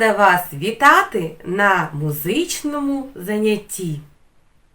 Рада вас вітати на музичному занятті.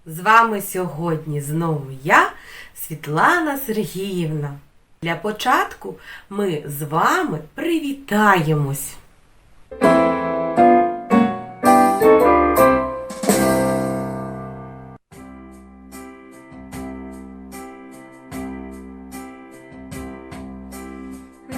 З вами сьогодні знову я, Світлана Сергіївна. Для початку ми з вами привітаємось.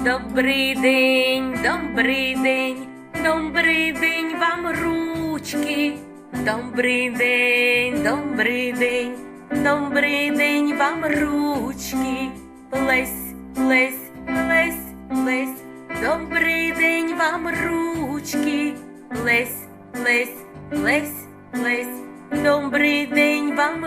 Добрий день, добрий день, добрий день вам ручки. Добрий день, добрий день, добрий день вам ручки. Плесь, плесь, плесь, плесь. Добрий день вам ручки. Плесь, плесь, плесь, плесь. Добрий день вам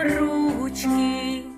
ручки.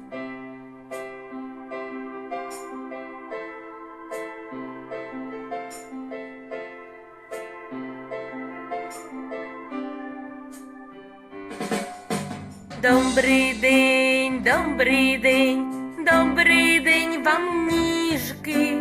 Добрий день, добрий день, добрий день вам ніжки.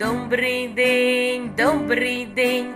Добрий день, добрий день,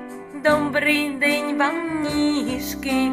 добрий день вам ніжки.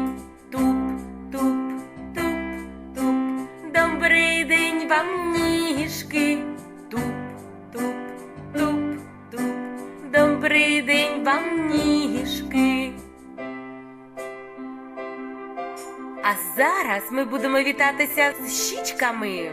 Зараз ми будемо вітатися з щічками.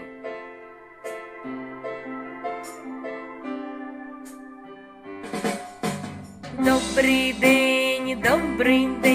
Добрий день, добрий день,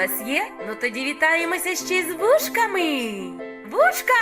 вас є? Ну тоді вітаємося ще з вушками. Вушка!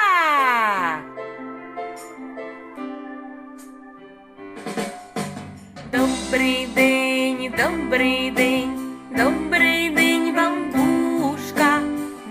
Добрий день, добрий день, добрий день вам вушка.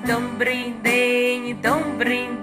Добрий день, добрий день,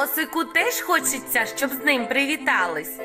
носику теж хочеться, щоб з ним привітались.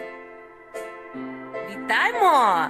Вітаємо!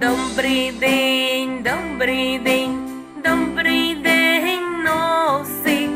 Добрий день, добрий день, добрий день, носик.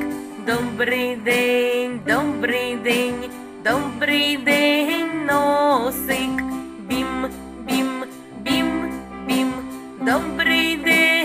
Добрий день, добрий день, добрий день, носик. Бім, бім, бім, бім. Добрий день,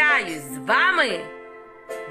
вітаюсь з вами.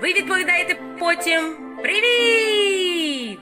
Ви відповідаєте потім Привіт!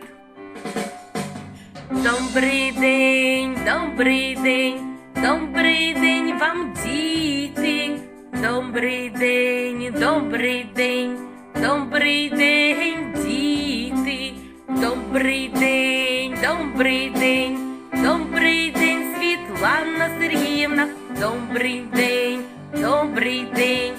Добрий день, добрий день, добрий день вам, діти. Добрий день, добрий день, добрий день, діти. Добрий день, добрий день, добрий день, Світлана Сергіївна. Добрий день, добрий день,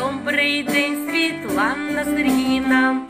добрий день, Світлана Сергіївна.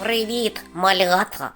Привіт, малята.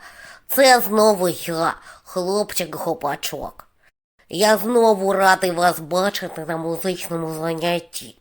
Це знову я, хлопчик Гопачок. Я знову радий вас бачити на музичному занятті.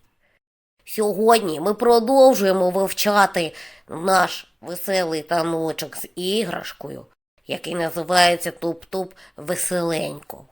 Сьогодні ми продовжуємо вивчати наш веселий таночок з іграшкою, який називається Туп-Туп Веселенько.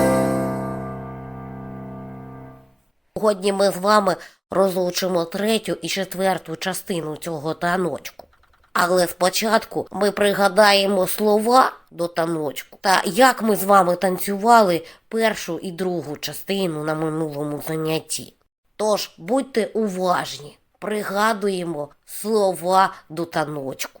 Сьогодні ми з вами розлучимо третю і четверту частину цього таночку. Але спочатку ми пригадаємо слова до таночку та як ми з вами танцювали першу і другу частину на минулому занятті. Тож будьте уважні. Пригадуємо слова до таночку.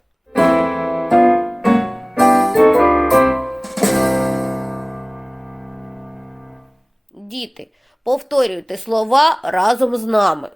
Діти, повторюйте слова разом з нами.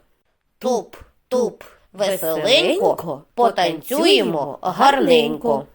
Туп, туп, веселенько, потанцюємо гарненько.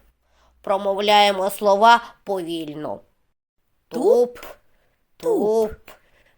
Промовляємо слова повільно. Туп, туп,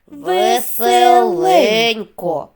веселенько.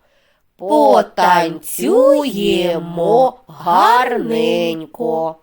Потанцюємо гарненько.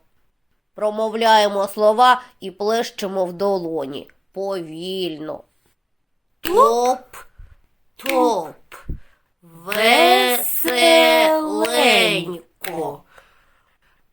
Промовляємо слова і плещемо в долоні повільно. Топ, топ, веселенько.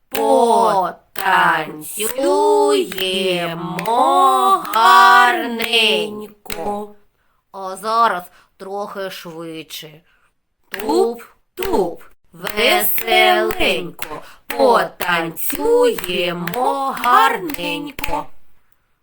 Потанцюємо гарненько. А зараз трохи швидше. Туп, туп, веселенько, потанцюємо гарненько.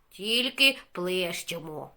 Тільки плещемо.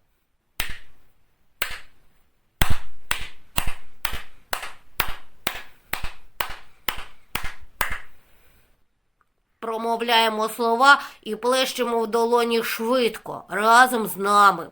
Промовляємо слова і плещемо в долоні швидко, разом з нами.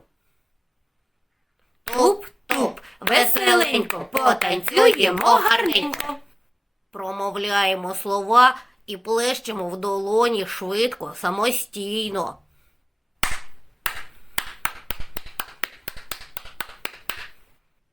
Туп-туп, веселенько, потанцюємо гарненько. Промовляємо слова і плещемо в долоні швидко, самостійно.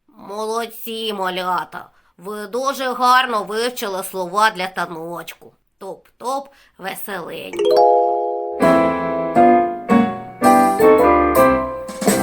Молодці, малята. Ви дуже гарно вивчили слова для таночку. Топ-топ, веселенько.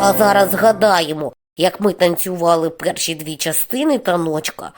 А зараз згадаємо, як ми танцювали перші дві частини таночка,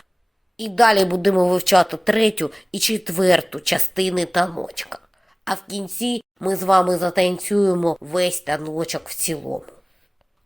і далі будемо вивчати третю і четверту частини таночка. А в кінці ми з вами затанцюємо весь таночок в цілому.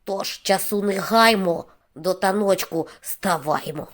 Тож часу не гаймо, до таночку ставаймо.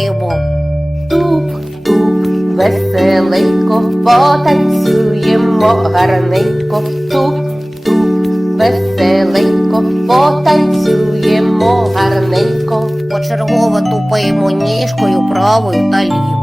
Співаємо. Туп-туп, веселенько, потанцюємо гарненько. Туп-туп, веселенько, потанцюємо гарненько. Почергово тупаємо ніжкою правою та лівою.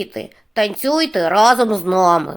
Діти, танцюйте разом з нами.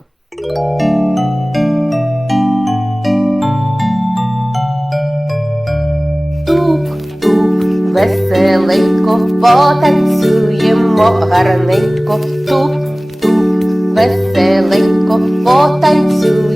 Туп-туп, веселенько, потанцюємо гарненько. Туп-туп, веселенько, потанцюємо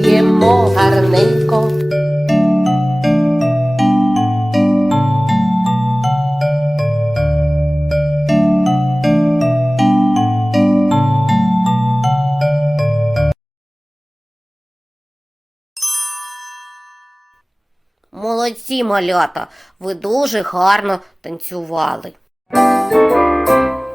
Молодці, малята, ви дуже гарно танцювали.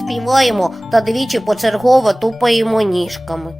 Співаємо та двічі почергово тупаємо ніжками.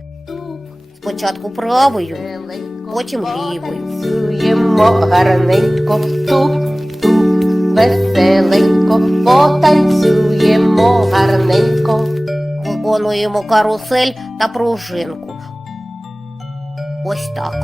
Спочатку правою, потім лівою. Танцюємо гарненько, туп-туп, веселенько, потанцюємо гарненько. Виконуємо карусель та пружинку. Ось так.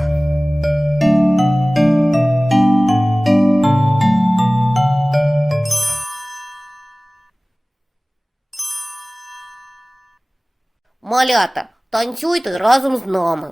Малята, танцюйте разом з нами.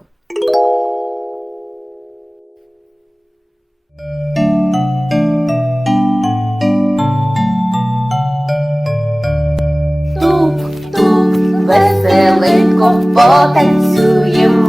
Туп-туп, веселенько,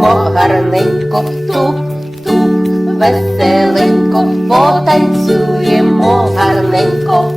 потанцюємо гарненько. Туп-туп, веселенько, потанцюємо гарненько.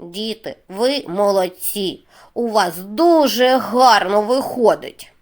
Діти, ви молодці. У вас дуже гарно виходить.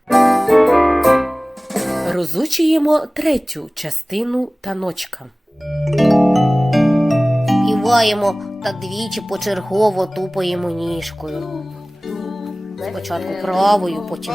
Розучуємо третю частину таночка. Співаємо та двічі почергово тупаємо ніжкою. Спочатку правою, потім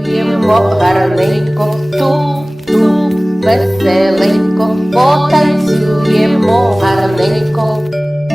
лівою. Гарненько, туп-туп, веселенько, потанцюємо гарненько.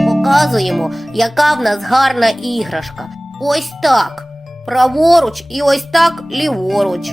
Показуємо, яка в нас гарна іграшка. Ось так. Праворуч і ось так ліворуч.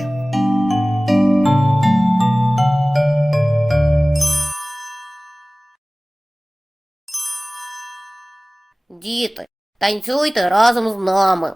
Діти, танцюйте разом з нами.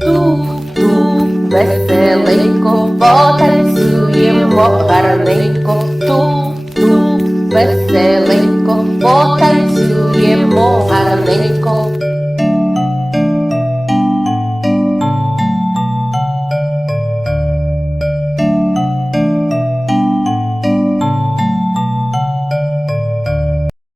Туп-туп, веселенько, потанцюємо гарненько, туп-туп, веселенько, потанцюємо гарненько.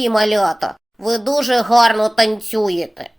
Молодці, малята. Ви дуже гарно танцюєте.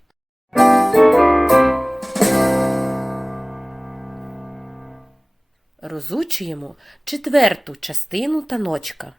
Розучуємо четверту частину таночка.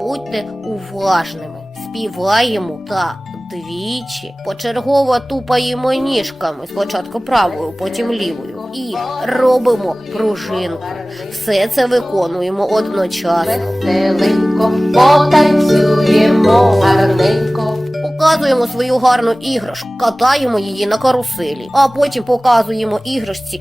Будьте уважними, співаємо та двічі почергово тупаємо ніжками, спочатку правою, потім лівою, і робимо пружинку. Все це виконуємо одночасно. Веселенько, потанцюємо гарненько. Показуємо свою гарну іграшку, катаємо її на каруселі, а потім показуємо іграшці,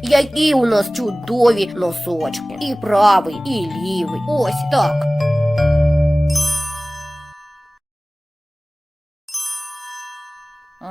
які у нас чудові носочки. І правий, і лівий. Ось так.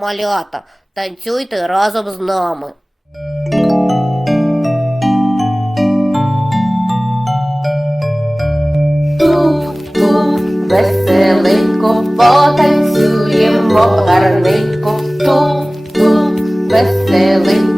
Малята, танцюйте разом з нами. Туп-туп, веселенько, потанцюємо гарненько, туп-туп, веселенько,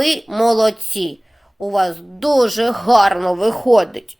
ви молодці. У вас дуже гарно виходить.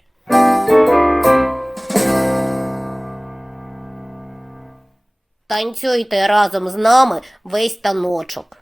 Танцюйте разом з нами весь таночок.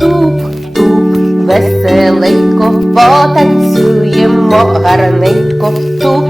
Туп-туп, веселенько, потанцюємо гарненько, туп-туп,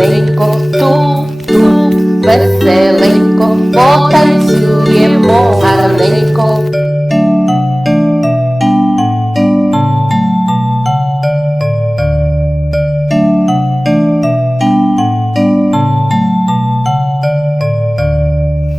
гарненько, туп-туп, веселенько, потанцюємо гарненько.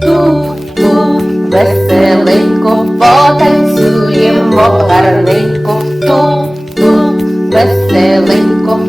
Туп-туп, веселенько, потанцюємо гарненько, туп-туп, веселенько,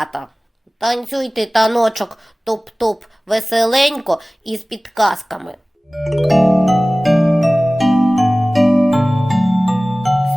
малята. Танцюйте таночок топ-топ веселенько і з підказками.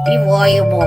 Співаємо.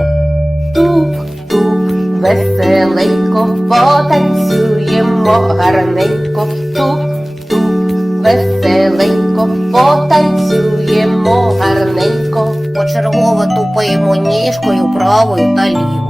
Туп-туп, веселенько, потанцюємо гарненько, туп-туп, веселенько, потанцюємо гарненько. Почергово тупаємо ніжкою правою та лівою.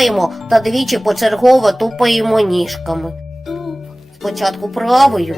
Співаємо та двічі почергово тупаємо ніжками. Спочатку правою,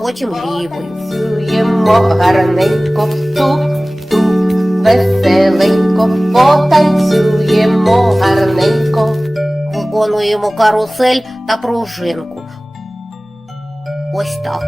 потім лівою. Танцюємо гарненько, туп-туп, веселенько, потанцюємо гарненько. Виконуємо карусель та пружинку. Ось так.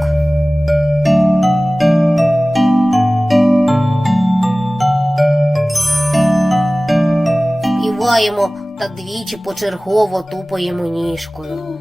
Співаємо та двічі почергово тупаємо ніжкою.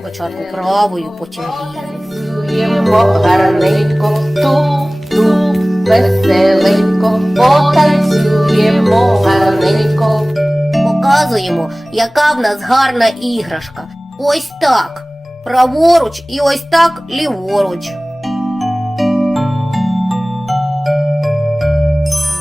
Спочатку правою, потім лівою. Гарненько, туп-туп, веселенько, потанцюємо гарненько. Показуємо, яка в нас гарна іграшка. Ось так. Праворуч і ось так ліворуч.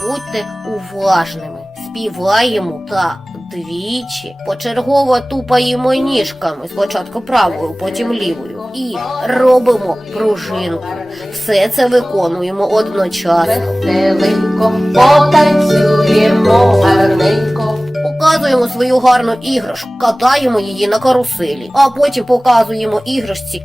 Будьте уважними. Співаємо та двічі почергово тупаємо ніжками, спочатку правою, потім лівою. І робимо пружинку. Все це виконуємо одночасно. Веселенько, потанцюємо гарненько. Показуємо свою гарну іграшку, катаємо її на каруселі, а потім показуємо іграшці,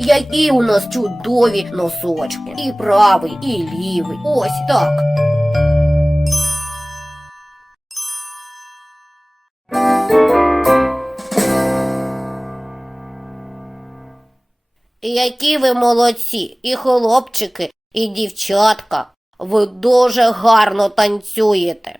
які у нас чудові носочки. І правий, і лівий. Ось так. Які ви молодці, і хлопчики, і дівчатка. Ви дуже гарно танцюєте.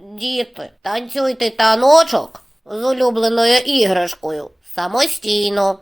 Діти, танцюйте таночок з улюбленою іграшкою самостійно.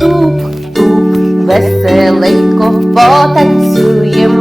Туп-туп, веселенько,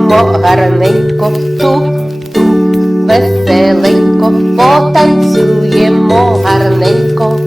потанцюємо гарненько, туп-туп, веселенько, потанцюємо гарненько.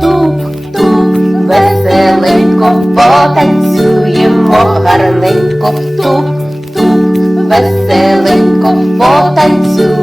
Туп-туп, веселенько, потанцюємо гарненько, туп-туп, веселенько, потанцюємо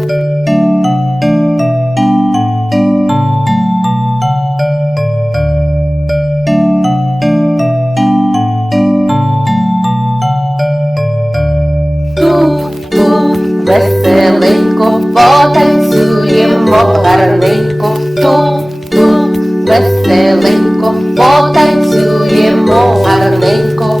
веселенько, потанцюємо гарненько.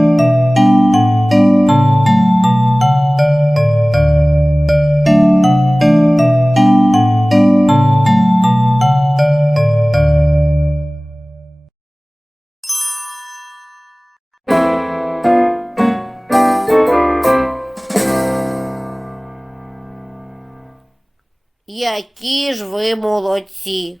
Які ж ви молодці!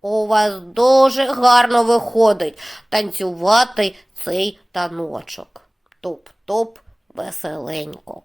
У вас дуже гарно виходить танцювати цей таночок. Топ-топ веселенько.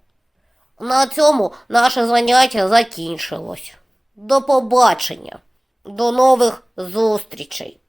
На цьому наше заняття закінчилось. До побачення, до нових зустрічей.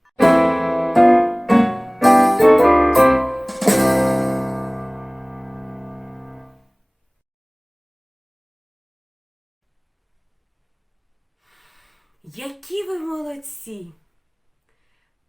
Які ви молодці!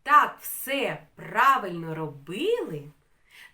Так все правильно робили.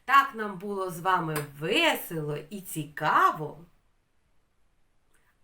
Так нам було з вами весело і цікаво.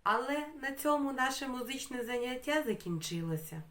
Але на цьому наше музичне заняття закінчилося.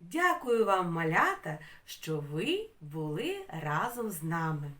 Дякую вам, малята, що ви були разом з нами.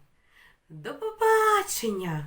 До побачення!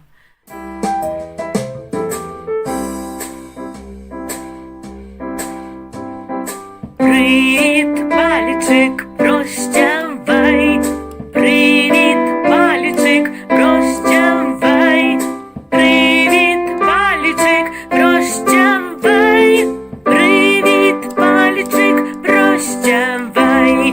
Балічик, балічик.